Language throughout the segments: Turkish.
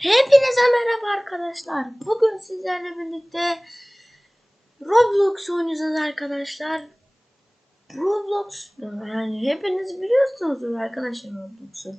Hepinize merhaba arkadaşlar. Bugün sizlerle birlikte Roblox oynayacağız arkadaşlar. Roblox yani hepiniz biliyorsunuzdur arkadaşlar Roblox'u.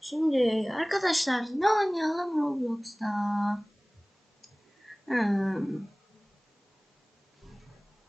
Şimdi arkadaşlar ne oynayalım Roblox'ta? Hmm.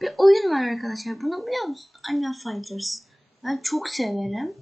Bir oyun var arkadaşlar. Bunu biliyor musun? Anya Fighters. Ben çok severim.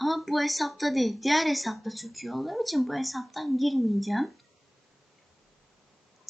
Ama bu hesapta değil. Diğer hesapta iyi olduğum için bu hesaptan girmeyeceğim.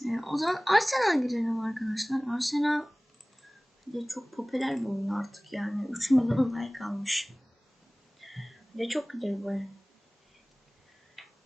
Ee, o zaman Arsenal girelim arkadaşlar. Arsenal de çok popüler bir oyun artık yani. 3 milyon like almış. De çok güzel bu oyun.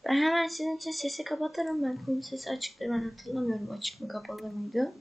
Ben hemen sizin için sesi kapatırım. Ben bunun sesi açıktır. Ben hatırlamıyorum açık mı kapalı mıydı.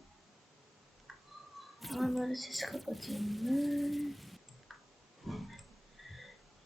Ama böyle sesi kapatayım.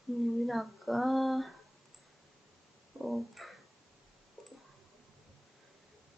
Bir dakika. Hop.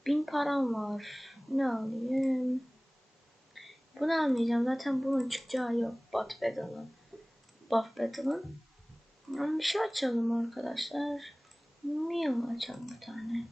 Bin param var. Ne alayım? Bunu almayacağım. Zaten bunun çıkacağı yok. Bat Battle'ın. Buff Battle'ın. Bir şey açalım arkadaşlar. Meal açalım bir tane.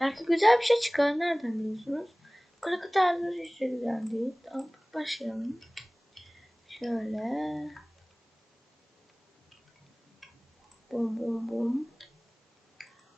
Belki güzel bir şey çıkar. Nereden biliyorsunuz? Karakterler hiç de güzel değil. Tamam başlayalım. Şöyle. Bum bum bum.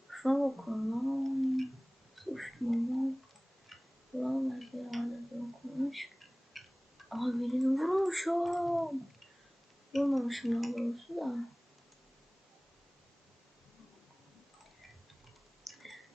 Şuna bakalım lan. Suçtum lan. Belki adet okumuş. Aa birini vurmuşum. Vurmamışım daha doğrusu da.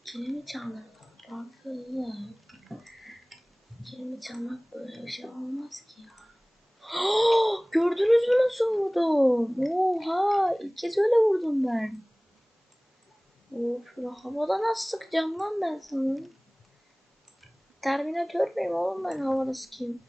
Kilimi çalmak. Baksana. Kilimi çalmak böyle bir şey olmaz ki ya. Gördünüz mü nasıl vurdum? Oha ilk kez öyle vurdum ben. Of havada nasıl sıkacağım lan ben sana? Terminatör müyüm oğlum ben havada sıkayım.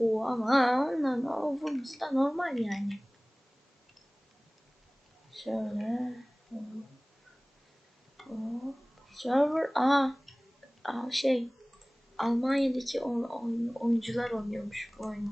Oo ama ondan o vurması da normal yani. Şöyle. Hop. Server. Aa. Aa şey. Almanya'daki oyun, oyun, oyuncular oynuyormuş bu oyunu.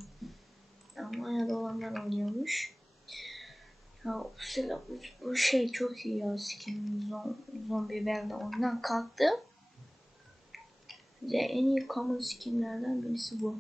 Almanya'da olanlar oynuyormuş. Ya bu, bu şey çok iyi ya skin zom, zombi belde oyundan kalktı. Ve en iyi common skinlerden birisi bu.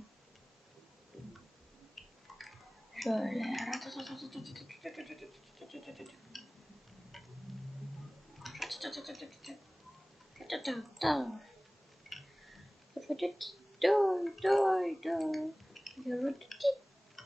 Şöyle.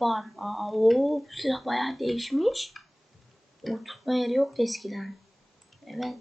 Var. Aa, o silah bayağı değişmiş. O tutma yeri yok eskiden. Evet.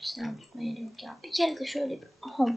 Silah tutma yeri yok ya. Bir kere de şöyle bir aham.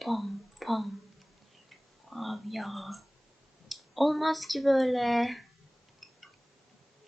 Pam pam. Abi ya. Olmaz ki böyle.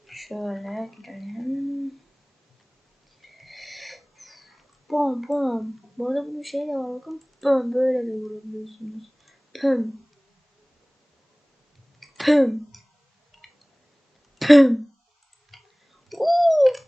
Şöyle gidelim. Bom bom. Bu arada bunun şey de var bakın. Bom böyle de vurabiliyorsunuz. Uuu.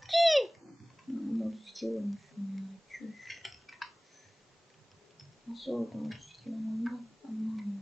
Ki. Motosiklet olmuşum ya. Çüş. Nasıl oldu motosiklet olmam anlamadım.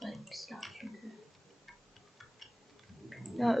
Garip bir silah çünkü. Ya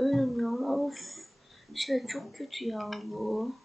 of. Şey çok kötü ya bu.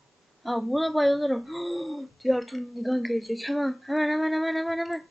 Ha buna bayılırım. Diğer turun Nigan gelecek. Hemen hemen hemen hemen hemen hemen.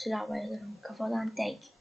Silah bayılırım. Kafadan tek.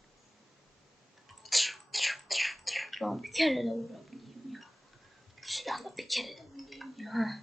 Lan bir kere de vurabileyim ya. Silahla bir kere de vurayım ya.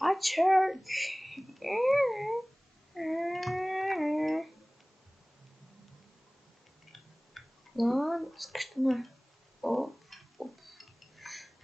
Açık. Lan sıkıştım ha. Hop, hop.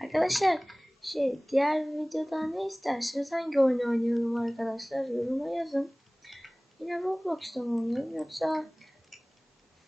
Arkadaşlar şey diğer videoda ne isterseniz hangi oyunu oynayalım arkadaşlar yoruma yazın. Yine Roblox'ta mı oynayalım yoksa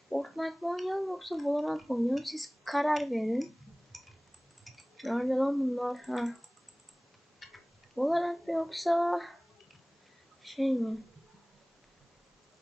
Fortnite mı oynayalım yoksa Valorant mı oynayalım siz karar verin. Nerede lan bunlar ha? Valorant mı yoksa şey mi?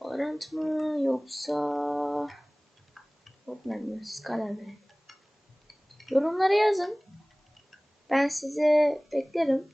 Valorant mı yoksa Fortnite mi? Siz karar verin. Yorumlara yazın. Ben size beklerim.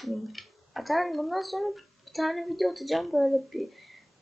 Hmm. Zaten bundan sonra bir tane video atacağım. Böyle bir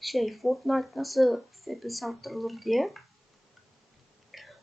şey Fortnite nasıl FPS arttırılır diye.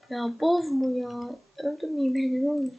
Ya boz mu ya? Öldürmeyin beni ne olur.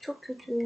Çok kötü.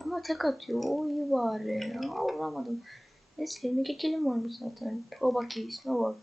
Ama tek atıyor. O iyi bari. Aa, vuramadım. Neyse 22 kilim varmış zaten. Pro bakayım ne var?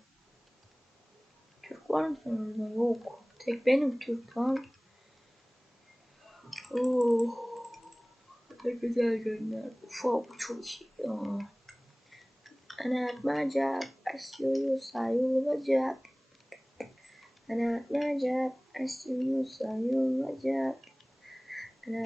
Türk var mı sonunda? Yok. Tek benim Türk lan. Oh. Ne güzel günler. Ufa bu çok iyi sayılacak. Ana atmaca. Asyoyu sayılacak. Ana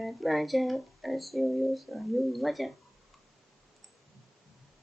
atmaca. Asyoyu sayılacak.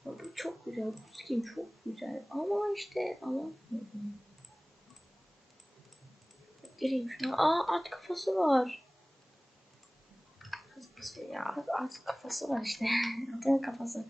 Ya Bu çok güzel. Bu skin çok güzel. Ama işte alamıyorum. Gireyim şuna. Aa at kafası var. Kafası ya. At, kafası var işte. Atın kafası.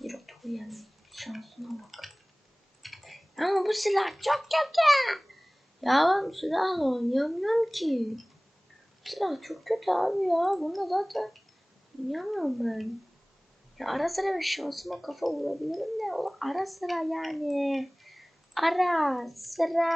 Bir otur yani. Şansına bak. Ama bu silah çok kötü. Ya ben bu silahla oynayamıyorum ki. Bu silah çok kötü abi ya. Bununla zaten oynayamıyorum ben. Ya ara sıra bir şansıma kafa vurabilirim de o ara sıra yani. Ara sıra.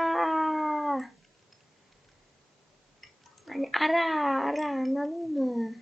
Hani ara ara anladın mı?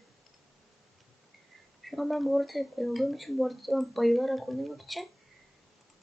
Şu an ben bu haritaya bayıldığım için bu ben bayılarak oynamak için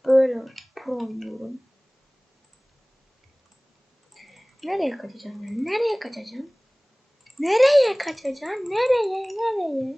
böyle pro oynuyorum. Nereye kaçacağım ben? Nereye kaçacağım? Nereye kaçacağım? Nereye? Nereye?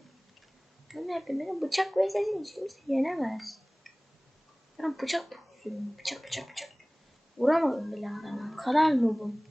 Hep beni bıçak ve sesin hiç kimse yenemez. Ben bıçak pozisyonum. Bıçak bıçak bıçak. Vuramadım bile adama. Kadar noobum.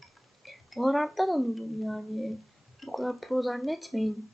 Valorant'ta da noobum yani. Bu kadar pro zannetmeyin.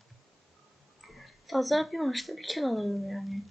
Fazla bir maçta bir kill alırım yani.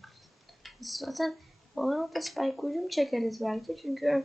Zaten Valorant'ta spike hücum çekeriz belki çünkü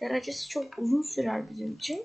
derecesi çok uzun sürer bizim için.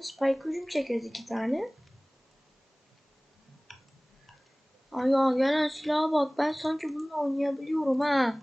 Spike hücum çekeriz iki tane. Ay ya gelen silaha bak ben sanki bununla oynayabiliyorum ha.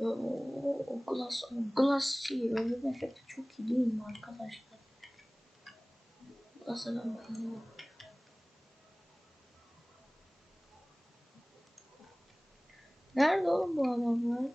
O, o, o glass, o glass öldürme efekti çok iyi değil mi arkadaşlar? Glass'a ben bayılıyorum. Nerede oğlum bu adamlar?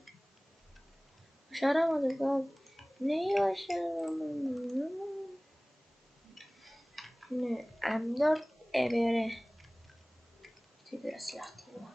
Başaramadık abi. Neyi başaramadık? Ne? M4 EBR. İşte biraz silah değil mi?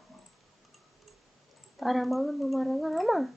Taramalı numaralar ama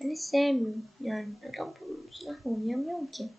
hiç sevmiyorum. Yani neden bu silah oynayamıyorum ki?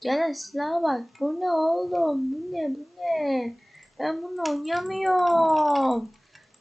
Gelen silaha bak. Bu ne oğlum? Bu ne? Bu ne? Ben bununla oynayamıyorum.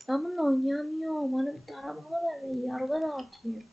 Ben bununla oynayamıyorum. Bana bir taramalı ver ve yargı dağıtayım.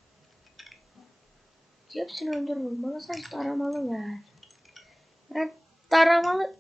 Hepsini öldürürüm. Bana sadece taramalı ver. Ben taramalı...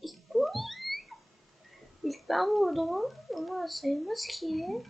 İlk ben vurdum ama sayılmaz ki.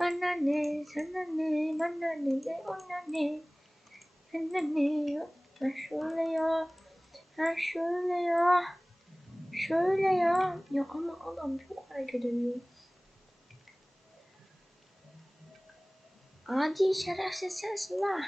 Bana ne, sana ne, bana ne de ona ne. Bana ne, ha şöyle ya, ha şöyle ya, şöyle ya. Ya ama adam çok hareket ediyor. Adi şerefsiz sensin la.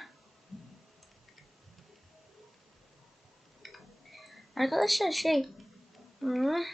Arkadaşlar şey,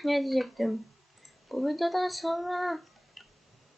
ne diyecektim? Bu videodan sonra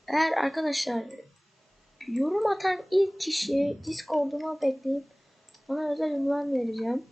eğer arkadaşlar yorum atan ilk kişi Discord'uma bekleyip ona özel ünvan vereceğim.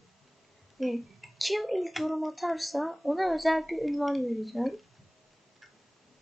Ve kim ilk yorum atarsa ona özel bir ünvan vereceğim.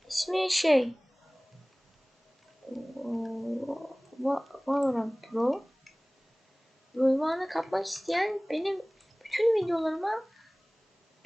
İsmi şey Valorant Pro. Ünvanı kapmak isteyen benim bütün videolarıma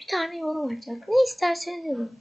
bir tane yorum atacak. Ne isterseniz yapın.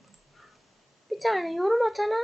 Bir tane yorum atana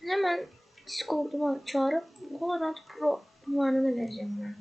hemen Discord'uma çağırıp Valorant Pro ünvanını vereceğim ben.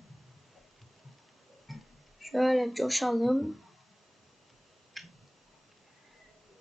Şöyle coşalım.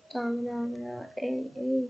Tamam tamam. Ey ey.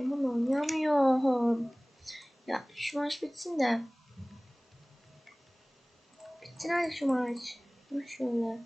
Aman oynayamıyorum. Ya şu maç bitsin de. Hadi şu maç. Ha şöyle.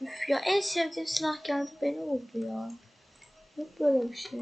Üf ya en sevdiğim silah geldi beni oldu ya. Yok böyle bir şey.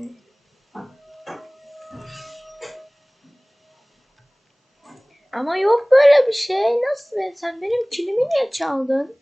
Ama yok böyle bir şey. Nasıl be? Sen benim kilimi niye çaldın?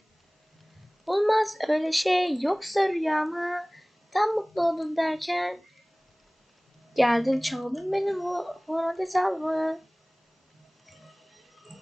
Olmaz öyle şey. Yoksa rüyama tam mutlu oldum derken geldin çaldın benim o Format hesabımı.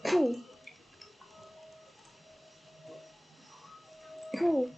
Puh. bu.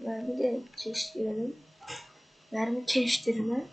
Mermi de çeşitleyelim. Mermi çeşitleme.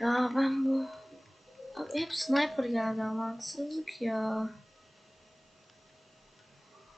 Ya ben bu... Abi hep sniper geldi ama haksızlık ya.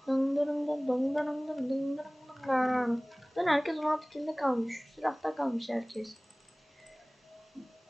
Dın dırın dın dın dırın dın dın dırın dın Dün herkes 16 kilde kalmış. Silahta kalmış herkes.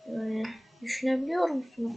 Yani düşünebiliyor musunuz?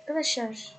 Arkadaşlar.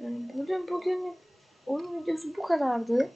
Yani bugün bugün oyun videosu bu kadardı.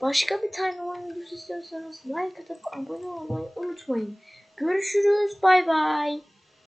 Başka bir tane oyun videosu istiyorsanız like atıp abone olmayı unutmayın. Görüşürüz. Bay bay.